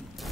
on.